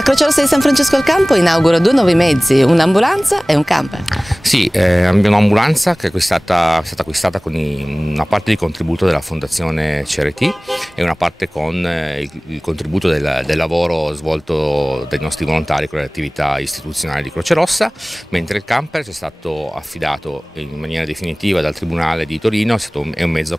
La Croce Rossa di San Francesco al Campo inaugura due nuovi mezzi, un'ambulanza e un camper. Sì, eh, abbiamo un'ambulanza che è stata, è stata acquistata con i, una parte di contributo della Fondazione CRT e una parte con eh, il, il, contributo del, del, lavoro svolto dai nostri volontari con le attività istituzionali di Croce Rossa, mentre il camper è stato affidato in maniera definitiva dal Tribunale di Torino, è, stato, è un mezzo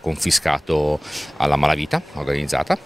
confiscato alla malavita organizzata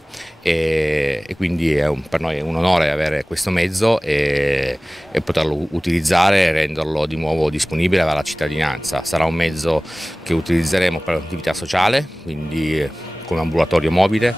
e, e quindi un, per noi è un onore avere questo mezzo e, e poterlo utilizzare e renderlo di nuovo disponibile alla cittadinanza. Sarà un mezzo che utilizzeremo per l'attività sociale, quindi come ambulatorio mobile,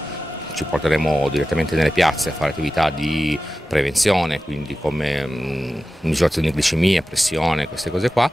ci porteremo direttamente nelle piazze a fare attività di prevenzione, quindi come mh, misurazione di glicemia, pressione, queste cose qua,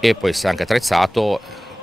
e poi essere anche attrezzato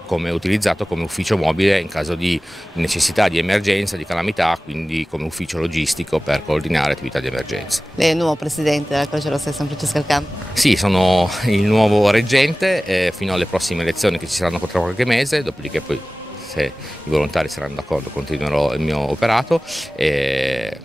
come utilizzato come ufficio mobile in caso di necessità di emergenza, di calamità, quindi come ufficio logistico per coordinare attività di emergenza. Lei è il nuovo presidente della Croce Rossa di San Francesco al Campo? Sì, sono il nuovo reggente eh, fino alle prossime elezioni che ci saranno tra qualche mese, dopodiché poi se i volontari saranno d'accordo continuerò il mio operato. E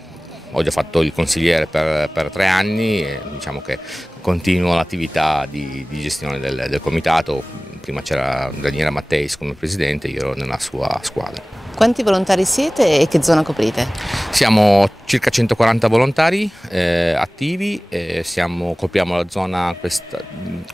ho già fatto il consigliere per, per tre anni e diciamo che continuo l'attività di, di, gestione del, del comitato, prima c'era Daniela Matteis come presidente, io ero nella sua squadra. Quanti volontari siete e che zona coprite? Siamo circa 140 volontari eh, attivi, eh, siamo, copriamo la zona questa,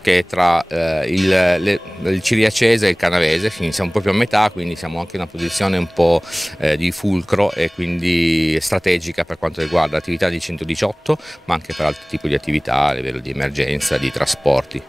che è tra eh, il, le, il, Ciriacese e il Canavese, quindi siamo proprio a metà, quindi siamo anche in una posizione un po' eh, di fulcro e quindi strategica per quanto riguarda l'attività di 118, ma anche per altri tipi di attività a livello di emergenza, di trasporti.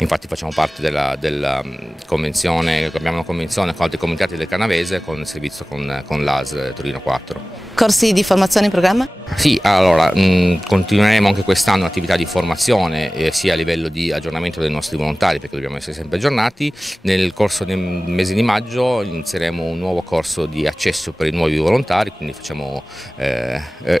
Infatti facciamo parte della, della mm, convenzione, abbiamo una convenzione con altri comitati del Canavese con il servizio con, con l'AS Torino 4. Corsi di formazione in programma? Sì, allora mh, mm, continueremo anche quest'anno attività di formazione eh, sia a livello di aggiornamento dei nostri volontari perché dobbiamo essere sempre aggiornati. Nel corso del mese di maggio inizieremo un nuovo corso di accesso per i nuovi volontari, quindi facciamo, eh, eh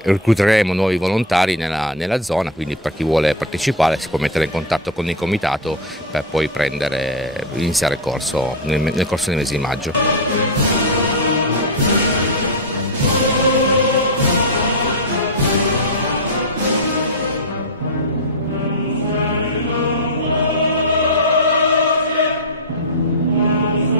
recluteremo nuovi volontari nella, nella, zona, quindi per chi vuole partecipare si può mettere in contatto con il comitato per poi prendere, iniziare il corso nel, corso del mese di maggio.